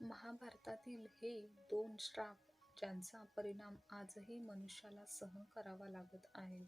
महाभारतातील हे दोन श्राप ज्यांचा परिणाम आजही मनुष्याला सहन करावा लागत आहे.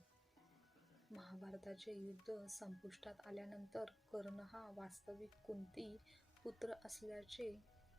महाभारताचे युद्ध संपुष्टात आल्यानंतर कर्ण हा वास्तविक कुंती पुत्र असल्याचे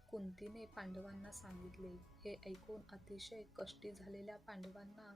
कुंतीने पांडवांना सांगितले. हे ऐकून अतिशय कष्टी झालेल्या पांडवांना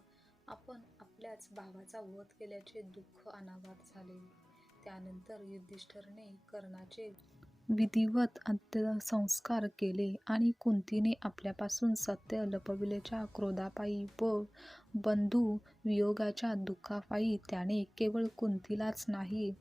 आपण आपल्याच भावाचा वध केल्याचे दुःख अनावात झाले. त्यानंतर युधिष्ठरने कर्णाचे विधिवत अंत्यसंस्कार केले आणि कुंतीने आपल्यापासून सत्य लपविल्याच्या क्रोधापायी व बंधू वियोगाच्या दुःखापायी त्याने केवळ कुंतीलाच नाही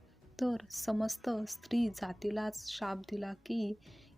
तर समस्त स्त्री जातीलाच शाप दिला की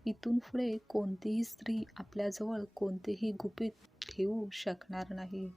इथून पुढे कोणतीही स्त्री आपल्याजवळ कोणतेही गुपित ठेवू शकणार नाही.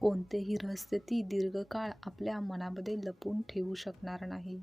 कोणतेही रहस्य ती दीर्घकाळ आपल्या मनामध्ये लपून ठेवू शकणार नाही.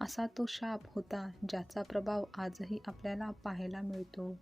असा तो शाप होता ज्याचा प्रभाव आजही आपल्याला पाहायला मिळतो.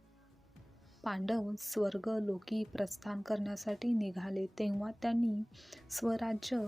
पांडव स्वर्ग लोकी प्रस्थान करण्यासाठी निघाले तेव्हा त्यांनी स्वराज्य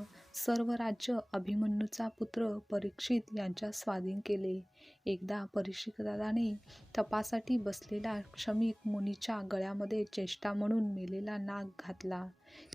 सर्व राज्य अभिमन्यूचा पुत्र परीक्षित यांच्या स्वाधीन केले. एकदा परीक्षितदादाने तपासाठी बसलेला शमीक मुनीच्या गळ्यामध्ये चेष्टा म्हणून मेलेला नाग घातला.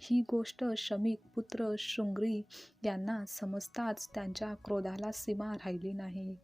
ही गोष्ट शमीक पुत्र शृंगरी यांना समजताच त्यांच्या क्रोधाला सीमा राहिली नाही.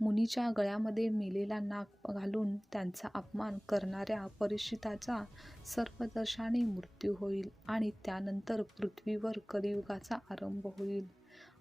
मुनीच्या गळ्यामध्ये मेलेला नाग घालून त्यांचा अपमान करणाऱ्या परीक्षिताचा सर्पदंशाने मृत्यू होईल आणि त्यानंतर पृथ्वीवर कलियुगाचा आरंभ होईल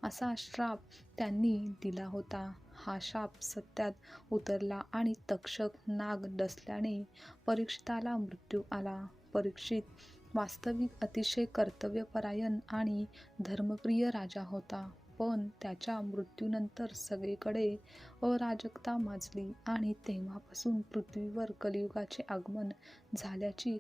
असा श्राप त्यांनी दिला होता. हा शाप सत्यात उतरला आणि तक्षक नाग डसल्याने परीक्षिताला मृत्यू आला. परीक्षित वास्तविक अतिशय कर्तव्यपरायण आणि धर्मप्रिय राजा होता पण त्याच्या मृत्यूनंतर सगळीकडे अराजकता माजली आणि तेव्हापासून पृथ्वीवर कलियुगाचे आगमन झाल्याची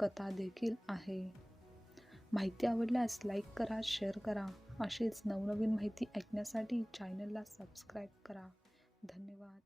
कथा देखील आहे. माहिती आवडल्यास लाईक करा शेअर करा अशीच नवनवीन माहिती ऐकण्यासाठी चॅनलला सबस्क्राईब करा. धन्यवाद.